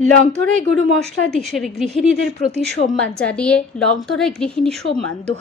লংতরাই গরু মশলা দেশের গৃহিণীদের প্রতি সম্মান জানিয়ে লংতরাই গৃহিণী সম্মান দু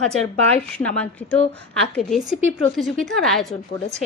নামাঙ্কিত এক রেসিপি প্রতিযোগিতার আয়োজন করেছে।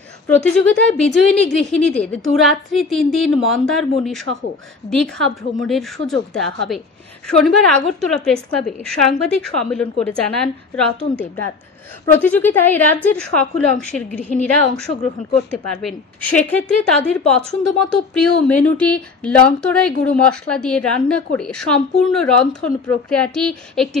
প্রতিযোগিতায় বিজয়িনী গৃহিণীদের দুরাত্রি তিন দিন মন্দারমণি সহ দীঘা ভ্রমণের সুযোগ দেওয়া হবে। শনিবার আগরতলা প্রেস ক্লাবে সাংবাদিক সম্মেলন করে জানান রতন দেবনাথ। প্রতিযোগিতায় রাজ্যের সকল অংশের গৃহিণীরা অংশগ্রহণ করতে পারবেন। সেক্ষেত্রে তাদের পছন্দমতো প্রিয় মেনুটি লংতরাই গুঁড়ো মশলা দিয়ে রান্না করে সম্পূর্ণ রন্ধন প্রক্রিয়াটি একটি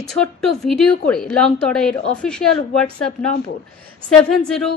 ছোট্ট ভিডিও করে লংতরাইয়ের official WhatsApp number seven zero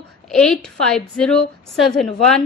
eight five zero seven one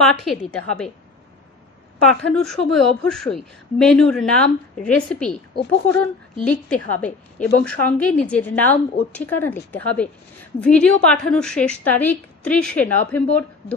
পাঠিয়ে দিতে হবে। পাঠানোর সময় অবশ্যই মেনুর নাম রেসিপি উপকরণ লিখতে হবে এবং সঙ্গে নিজের নাম ও ঠিকানা লিখতে হবে। ভিডিও পাঠানোর শেষ তারিখ ত্রিশে নভেম্বর দু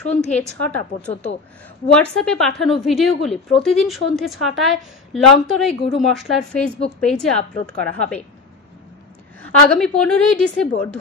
সন্ধে ছটা পর্যন্ত। হোয়াটসঅ্যাপে পাঠানো ভিডিওগুলি প্রতিদিন সন্ধে ছটায় লংতরাই গুরু মশলার ফেসবুক পেজে আপলোড করা হবে। আগামী পনেরোই ডিসেম্বর দু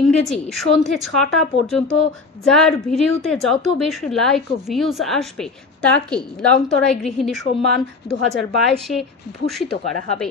ইংরেজি সন্ধে ছটা পর্যন্ত যার ভিডিওতে যত বেশি লাইক ও ভিউজ আসবে, তাকেই লংতরাই গৃহিণী সম্মান দু বাইশে ভূষিত করা হবে।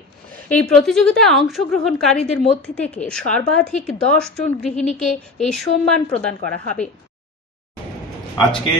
এই প্রতিযোগিতায় অংশগ্রহণকারীদের মধ্যে থেকে সর্বাধিক দশ জন গৃহিণীকে এই সম্মান প্রদান করা হবে। আজকে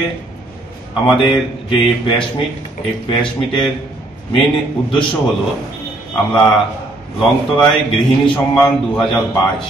আমাদের যে প্রেস মিট এই প্রেস মিটের মেন উদ্দেশ্য হলো, আমরা লংতরায় গৃহিণী সম্মান দু হাজার বাইশ।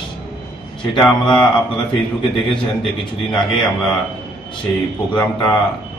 সেটা আমরা আপনারা ফেসবুকে দেখেছেন যে কিছুদিন আগে আমরা সেই প্রোগ্রামটা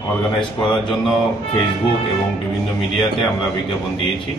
অর্গানাইজ করার জন্য ফেসবুক এবং বিভিন্ন মিডিয়াতে আমরা বিজ্ঞাপন দিয়েছি।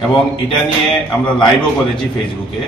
এবং এটা নিয়ে আমরা লাইভও করেছি ফেসবুকে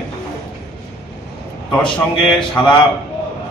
তোর সঙ্গে সারা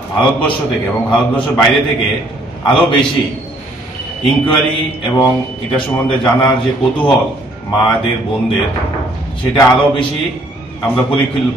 ভারতবর্ষ থেকে এবং ভারতবর্ষের বাইরে থেকে আরও বেশি ইনকোয়ারি এবং এটা সম্বন্ধে জানার যে কৌতূহল মাদের, বোনদের সেটা আরও বেশি আমরা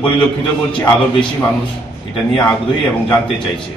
পরিলক্ষিত করছি আরও বেশি মানুষ এটা নিয়ে আগ্রহী এবং জানতে চাইছে।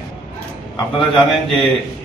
আপনারা জানেন যে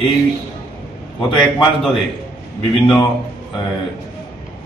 এই গত এক মাস ধরে বিভিন্ন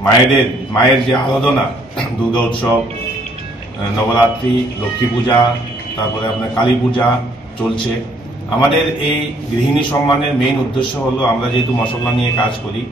মায়েদের মায়ের যে আরাধনা দুর্গা উৎসব নবরাত্রি, লক্ষ্মী পূজা, তারপরে আপনার কালী পূজা চলছে। আমাদের এই গৃহিণী সম্মানের মেইন উদ্দেশ্য হলো আমরা যেহেতু মশলা নিয়ে কাজ করি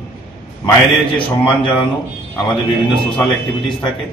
মায়েদের যে সম্মান জানানো, আমাদের বিভিন্ন সোশ্যাল অ্যাক্টিভিটিস থাকে,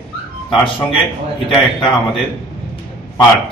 তার সঙ্গে এটা একটা আমাদের পার্ট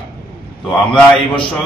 তো আমরা এই বছর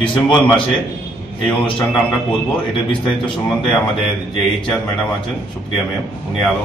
ডিসেম্বর মাসে এই অনুষ্ঠানটা আমরা করব। এটার বিস্তারিত সম্বন্ধে আমাদের যে এইচআর ম্যাডাম আছেন, সুপ্রিয়া ম্যাম উনি আরও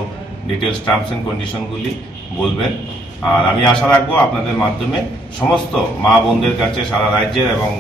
ডিটেলস টার্মস এন্ড কন্ডিশনগুলি বলবেন। আর আমি আশা রাখব আপনাদের মাধ্যমে সমস্ত মা বোনদের কাছে সারা রাজ্যের এবং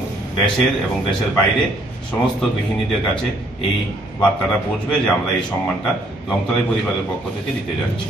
দেশের এবং দেশের বাইরে সমস্ত গৃহিণীদের কাছে এই বার্তাটা পৌঁছবে যে আমরা এই সম্মানটা লংতরাই পরিবারের পক্ষ থেকে দিতে যাচ্ছি।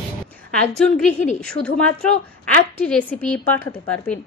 একজন গৃহিণী শুধুমাত্র একটি রেসিপি পাঠাতে পারবেন।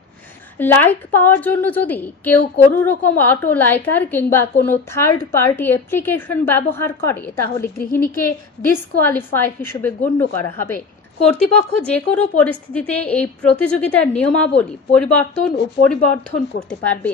লাইক পাওয়ার জন্য যদি কেউ কোনো রকম অটো লাইকার কিংবা কোনো থার্ড পার্টি অ্যাপ্লিকেশন ব্যবহার করে, তাহলে গৃহিণীকে ডিসকোয়ালিফাই হিসেবে গণ্য করা হবে। কর্তৃপক্ষ যে কোনো পরিস্থিতিতে এই প্রতিযোগিতার নিয়মাবলী পরিবর্তন ও পরিবর্ধন করতে পারবে।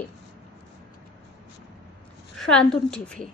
শান্তন টিভি